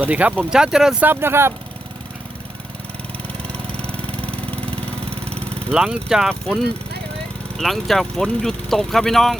วัสดีครับ ผมชาติเจริญทรัพย์นะครับ หลังจากฝนหลังจากฝนหยุดตกครับพี่น้อง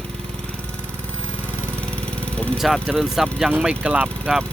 ผมชาติเจริญทรัพย์ยังไม่กลับครับ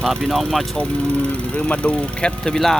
พาพี่น้องมาชมหรือมาดูแคทเทอร์วิล่า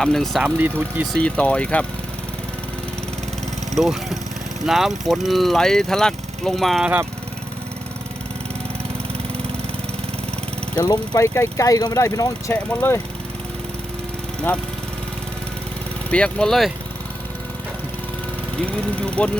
313 D2GC ต่ออีกครับ ดูน้ำฝนไหลทะลักลงมาครับ จะลงไปใกล้ๆก็ไม่ได้พี่น้องแฉะหมดเลยนะครับ เปียกหมดเลย ยืนอยู่บน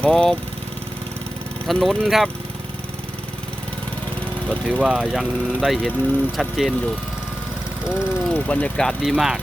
ขอบถนนครับ ก็ถือว่ายังได้เห็นชัดเจนอยู่ โอ้ บรรยากาศดีมาก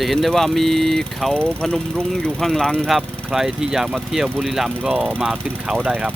จะเห็นได้ว่ามีเขาพนมรุ้งอยู่ข้างหลังครับ ใครที่อยากมาเที่ยวบุรีรัมย์ก็มาขึ้นเขาได้ครับ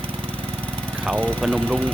เขาพนมรุ้ง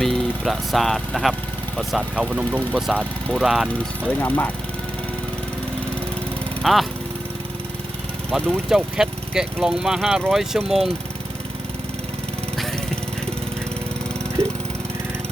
มีปราสาทนะครับ ปราสาทเขาพนมรุ้งปราสาทโบราณสวยงามมากอะมาดูเจ้าแคทแกะกล่องมา 500 ชั่วโมง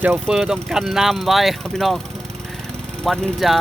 เจ้าเฟอร์ต้องกันน้ำไว้ครับพี่น้องมันจะ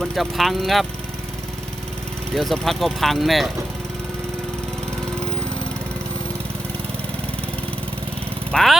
มันจะพังครับ เดี๋ยวสักพักก็พังแน่ป๋า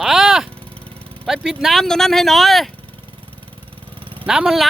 ป๋าไปปิดน้ำตรงนั้นให้หน่อย น้ำมันไหล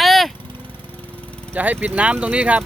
จะให้ปิดน้ำตรงนี้ครับ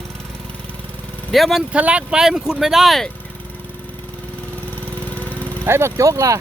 เดี๋ยวมันทะลักไปมันขุดไม่ได้ไอ้บักโจกล่ะ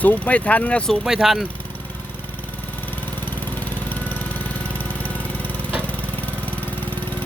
สูบไม่ทันก็สูบไม่ทัน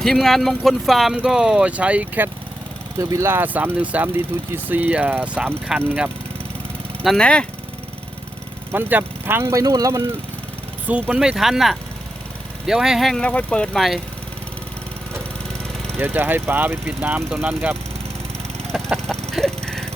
ทีมงานมงคลฟาร์มก็ใช้แคทเทอร์บิล่า313 D2GC อ่าสามคันครับ นั่นแนะมันจะพังไปนู่นแล้วมันสูบมันไม่ทันน่ะ เดี๋ยวให้แห้งแล้วค่อยเปิดใหม่ เดี๋ยวจะให้ป๋าไปปิดน้ำตรงนั้นครับ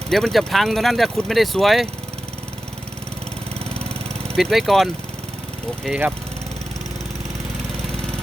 เดี๋ยวมันจะพังตรงนั้นจะขุดไม่ได้สวย ปิดไว้ก่อน โอเคครับ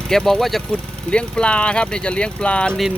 แกบอกว่าจะขุด เลี้ยงปลาครับนี่จะเลี้ยงปลานิน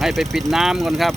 ให้ไปปิดน้ำก่อนครับ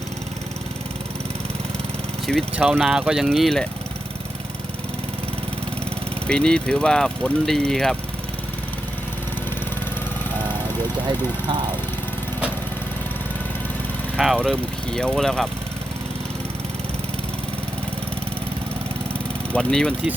ชีวิตชาวนาก็อย่างนี้แหละ ปีนี้ถือว่าฝนดีครับ เดี๋ยวจะให้ดูข้าว ข้าวเริ่มเขียวแล้วครับ วันนี้วันที่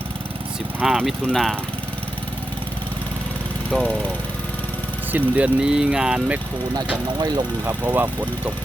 15 15 มิถุนา ก็สิ้นเดือนนี้งานแมคโครน่าจะน้อยลงครับ เพราะว่าฝนตก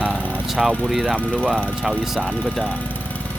อ่าชาวบุรีรัมย์หรือว่าชาวอีสานก็จะ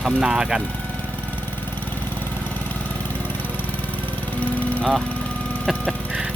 ทำนากันอะ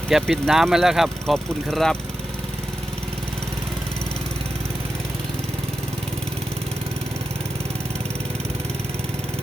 แกปิดน้ำมาแล้วครับ ขอบคุณครับ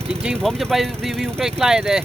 จริงๆ ผมจะไปรีวิวใกล้ ๆ เลย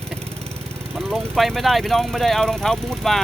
มันลงไปไม่ได้พี่น้องไม่ได้เอารองเท้าบูทมา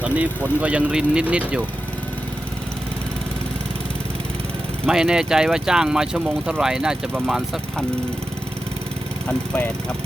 ตอนนี้ฝนก็ยังรินนิดๆอยู่ ไม่แน่ใจว่าจ้างมาชั่วโมงเท่าไหร่น่าจะประมาณสักพันพันแปดครับ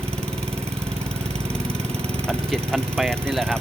พันเจ็ดพันแปดนี่แหละครับ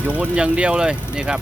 โยนอย่างเดียวเลยนี่ครับ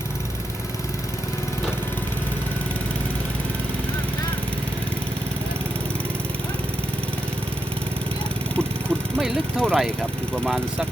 ขุดขุด ไม่ลึกเท่าไหร่ครับอยู่ประมาณสัก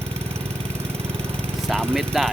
สามเมตรได้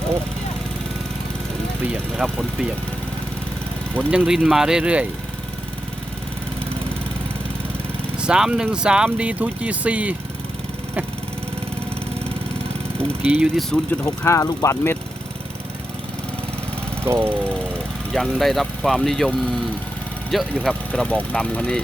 โอ้ฝนเปียกนะครับฝนเปียกฝนยังรินมาเรื่อยๆสามหนึ่งสามดีทูจีซีปุงกีอยู่ที่0.65ลูกบาทเมตร ก็ยังได้รับความนิยมเยอะอยู่ครับกระบอกดำคันนี้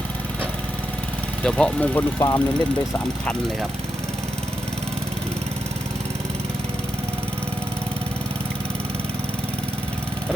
เฉพาะมงคลฟาร์มเนี่ยเล่นไปสามพันเลยครับ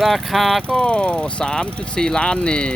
ราคาก็ 3.4 ล้านนี่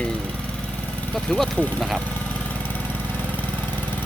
ก็ถือว่าถูกนะครับ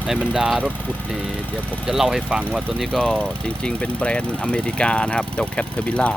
ในบรรดารถขุดนี่ เดี๋ยวผมจะเล่าให้ฟังว่าตัวนี้ก็จริง ๆ เป็นแบรนด์อเมริกานะครับ เจ้าแคทเทอร์บิล่า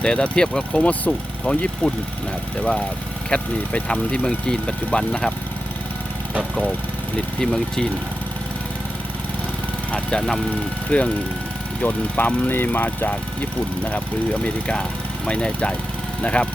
แต่ถ้าเทียบกับโคมัสุของญี่ปุ่นนะครับแต่ว่าแคทนี่ไปทำที่เมืองจีนปัจจุบันนะครับประกอบผลิตที่เมืองจีน อาจจะนำเครื่องยนต์ปั๊มนี่มาจากญี่ปุ่นนะครับ หรืออเมริกาไม่แน่ใจนะครับ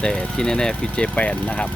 แต่ที่แน่ๆคือเจแปนนะครับ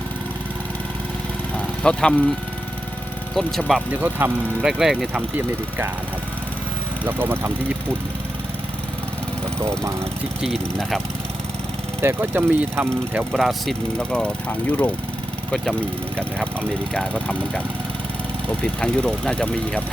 เขาทำต้นฉบับเนี่ยเขาทำแรกๆนี่ทำที่อเมริกานะครับ แล้วก็มาทำที่ญี่ปุ่น แล้วก็มาที่จีนนะครับ แต่ก็จะมีทำแถวบราซิลแล้วก็ทางยุโรปก็จะมีเหมือนกันนะครับ อเมริกาก็ทำเหมือนกันตัวผลิตทางยุโรปน่าจะมีครับ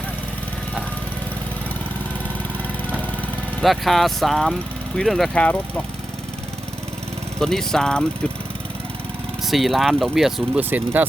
ราคา 3 คุยเรื่องราคารถเนาะตัวนี้ 3.4 ล้าน ดอกเบี้ย 0%ถ้า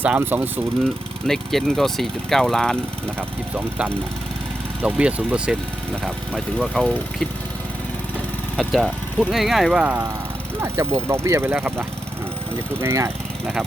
320 Next Gen ก็ 4.9 ล้านนะครับ 22 ตันนะดอกเบี้ย 0%นะครับ หมายถึงว่าเขาคิด อาจจะพูดง่าย ๆ ว่าน่าจะบวกดอกเบี้ยไปแล้วครับนะอันนี้พูดง่าย ๆนะครับ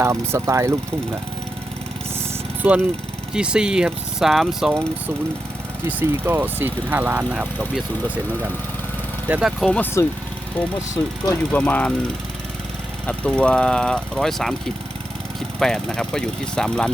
ตามสไตล์ลูกทุ่งนะส่วน GC ครับ 320 GC ก็ 4.5 ล้านนะครับ ดอกเบี้ย 0%เหมือนกัน แต่ถ้าโคมัสึโคมัสึก็อยู่ประมาณตัว 103ขีดขีด8นะครับ ก็อยู่ที่ 3 ล้าน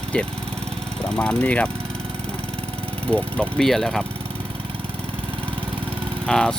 7 ประมาณนี้ครับ บวกดอกเบี้ยแล้วครับ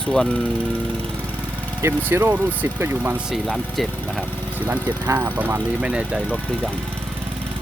ส่วน M0 รุ่น 10 ก็อยู่มาณ4ล้าน7นะครับ4ล้าน75 ประมาณนี้ไม่แน่ใจลดหรือยัง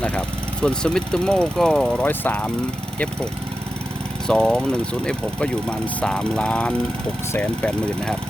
นะครับ ส่วนสมิ t โมก็ 103 F6 210 F6 ก็อยู่มาณ3ล้าน6แสน8หมื่นนะครับ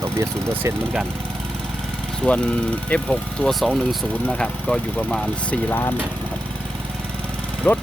ดอกเบี้ย0%เหมือนกัน ส่วน F6 ตัว 210 นะครับ ก็อยู่ประมาณ 4 ล้านนะครับรถ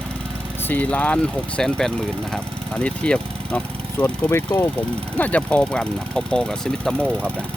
4ล้าน6แสน8หมื่นนะครับ อันนี้เทียบเนาะ ส่วนโกเบโก้ผมน่าจะพอกันนะพอๆกับซิมิตาโมครับนะ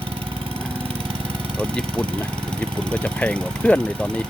รถญี่ปุ่นนะรถญี่ปุ่นก็จะแพงกว่าเพื่อนเลยตอนนี้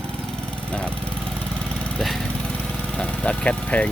นะครับแต่แคทแพง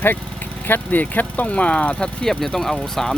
แพ็คแคทนี่แคทต้องมาถ้าเทียบเนี่ยต้องเอา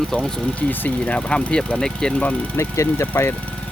320 GC นะครับ ห้ามเทียบกับ Next Gen เพราะ Next Gen จะไป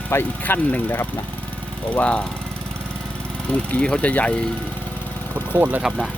ไปอีกขั้นหนึ่งนะครับนะเพราะว่าลุงกีเขาจะใหญ่โคตรๆแล้วครับนะ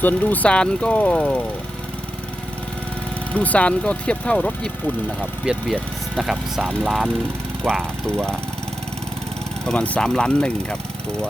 ส่วนดูซานก็ ดูซานก็เทียบเท่ารถญี่ปุ่นนะครับเบียดเบียดนะครับ3ล้านกว่าตัวประมาณ 3 ล้านหนึ่งครับ ตัว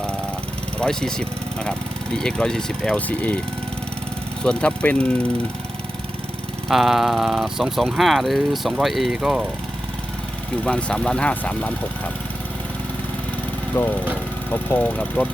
140 นะครับ DX 140 LCA ส่วนถ้าเป็นอ่า225 หรือ 200A ก็อยู่ประมาณ3ล้าน5 3ล้าน6ครับ ก็พอๆกับรถ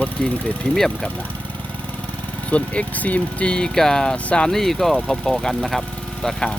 รถจีนเกรดพรีเมียมครับนะ ส่วน X c m G กับซานี่ก็พอๆกันนะครับ ราคา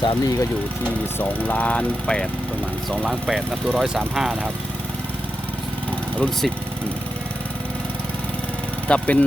ซานี่ก็อยู่ที่2ล้าน8ประมาณ2ล้าน8นะตัว135 นะครับอ่ารุ่น 10อืมถ้าเป็น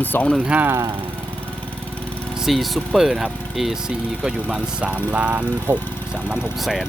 215 4 Super นะครับ ACE ก็อยู่ประมาณ3ล้าน6 3ล้าน6แสน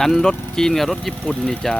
นั้นรถจีนกับรถญี่ปุ่นนี่จะ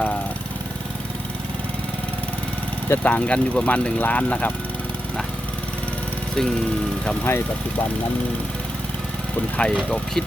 จะต่างกันอยู่ประมาณ 1 ล้านนะครับ ซึ่งทำให้ปัจจุบันนั้นคนไทยก็คิด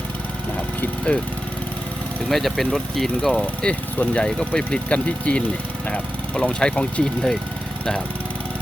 นะครับคิดเออถึงแม้จะเป็นรถจีนก็เอ๊ะส่วนใหญ่ก็ไปผลิตกันที่จีนนี่นะครับ ก็ลองใช้ของจีนเลยนะครับ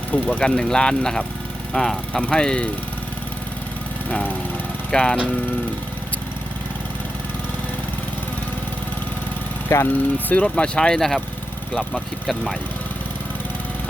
ถูกกว่ากันหนึ่งล้านนะครับทำให้การการซื้อรถมาใช้นะครับ กลับมาคิดกันใหม่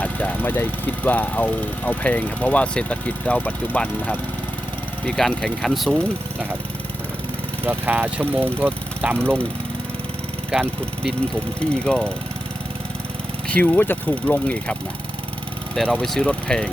อาจจะไม่ได้คิดว่าเอาเอาแพงครับเพราะว่าเศรษฐกิจเราปัจจุบันนะครับ มีการแข่งขันสูงนะครับ ราคาชั่วโมงก็ต่ำลง การขุดดินถมที่ก็คิวก็จะถูกลงอีกครับนะแต่เราไปซื้อรถแพง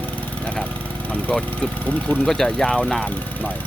นะครับ มันก็จุดคุ้มทุนก็จะยาวนานหน่อย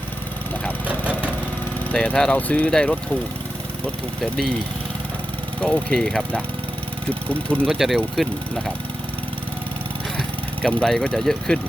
นะครับ แต่ถ้าเราซื้อได้รถถูกรถถูกแต่ดี ก็โอเคครับนะจุดคุ้มทุนก็จะเร็วขึ้นนะครับ กำไรก็จะเยอะขึ้น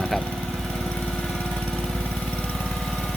นะครับ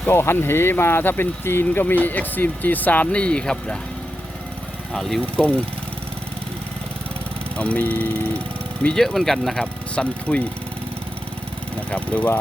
ก็หันเหมาถ้าเป็นจีนก็มี e x i m G ซานนี่ครับนะอาหลิวกงเอามีมีเยอะเหมือนกันนะครับซันทุยนะครับหรือว่า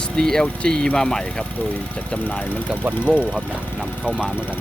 SDLG มาใหม่ครับ โดยจัดจำหน่ายเหมือนกับวันโวครับนะนำเข้ามาเหมือนกัน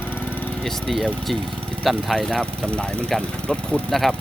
SDLG ทิตันไทยนะครับจำหน่ายเหมือนกันรถขุดนะครับ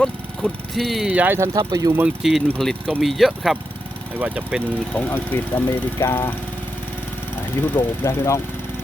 รถขุดที่ย้ายทันทัพไปอยู่เมืองจีนผลิตก็มีเยอะครับ ไม่ว่าจะเป็นของอังกฤษอเมริกายุโรปนะพี่น้อง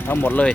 ทั้งหมดเลย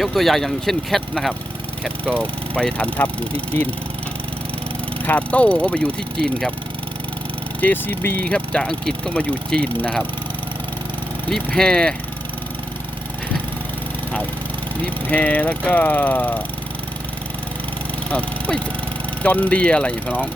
ยกตัวอย่างอย่างเช่นแคทนะครับแคทก็ไปฐานทัพอยู่ที่จีนคาโต้ก็ไปอยู่ที่จีนครับ JCB ครับจากอังกฤษก็มาอยู่จีนนะครับลิฟแฮลิฟแฮแล้วก็ ไปจอนเดียอะไรพี่น้อง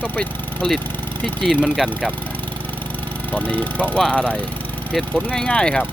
ก็ไปผลิตที่จีนเหมือนกันครับ ตอนนี้เพราะว่าอะไรเหตุผลง่าย ๆครับ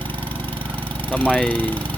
ทำไม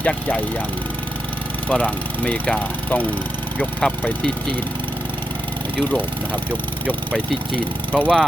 ยักษ์ใหญ่อย่างฝรั่งอเมริกาต้องยกทัพไปที่จีน ยุโรปนะครับยกยกไปที่จีน เพราะว่า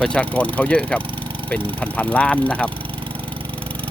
ประชากรเขาเยอะครับ เป็นพันๆล้านนะครับ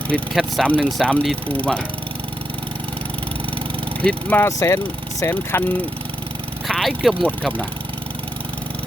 ผลิตแคทสามหนึ่งสา ผลิตมาแสนแสนคันขายเกือบหมดครับนะ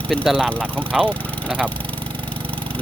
เป็นตลาดหลักของเขานะครับ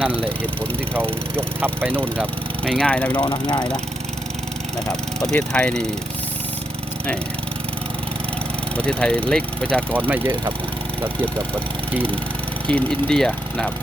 นั่นแหละเหตุผลที่เขายกทัพไปโน่นครับไม่ง่ายนะพี่น้องนะง่ายนะนะครับ ประเทศไทยนี่ประเทศไทยเล็กประชากรไม่เยอะครับถ้าเทียบกับจีนจีนอินเดียนะครับ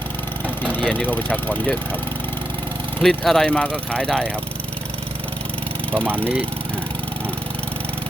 อินเดียนี่ก็ประชากรเยอะครับ ผลิตอะไรมาก็ขายได้ครับ ประมาณนี้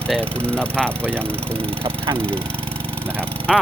แต่คุณภาพก็ยังคงทับทั่งอยู่นะครับอะ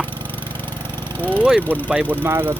โอ้ยบนไปบนมาก็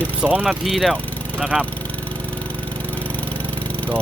12 นาทีแล้วนะครับ ก็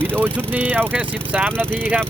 วิดีโอชุดนี้เอาแค่ 13 นาทีครับ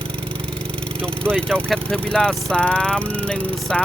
จบด้วยเจ้าแคทเทอร์บิล่า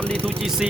313 D2GC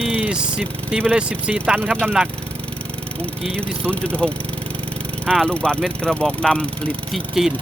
20 ตีไปเลย 14 ตันครับน้ำหนักวงกีอยู่ที่ 0.6 5 ลูกบาทเมตรกระบอกดำผลิตที่จีน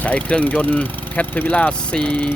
ใช้เครื่องยนต์แคทเทอร์ i ิล่า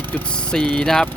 4.4 นะครับ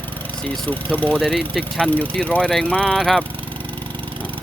4 สูบเทอร์โบเดริอินเจคชันอยู่ที่ร้อยแรงม้าครับ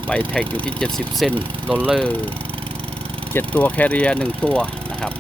ใบแท็กอยู่ที่ 70 เซนโรลเลอร์ 7 ตัวแคเรีย 1 ตัวนะครับ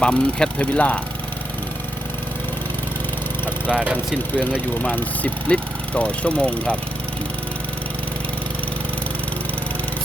ปั๊มแคทเทอร์ i ิล่าอัตราการสิ้นเปลืองก็อยู่ประมาณ 10 ลิตรต่อชั่วโมงครับ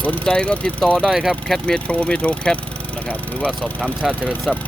สนใจก็ติดต่อได้ครับแคทเมโทรเมโทรแคทนะครับ หรือว่าสอบถามชาติเจริญทรัพย์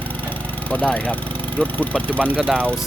ก็ได้ครับ รถขุดปัจจุบันก็ดาว 10%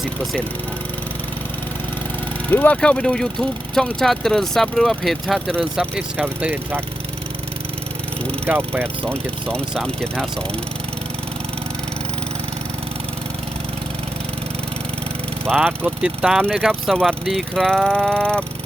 หรือว่าเข้าไปดู YouTube ช่องชาติเจริญทรัพย์ หรือว่าเพจชาติเจริญทรัพย์ Excavator and Truck 0982723752ฝากกดติดตามด้วยครับ สวัสดีครับ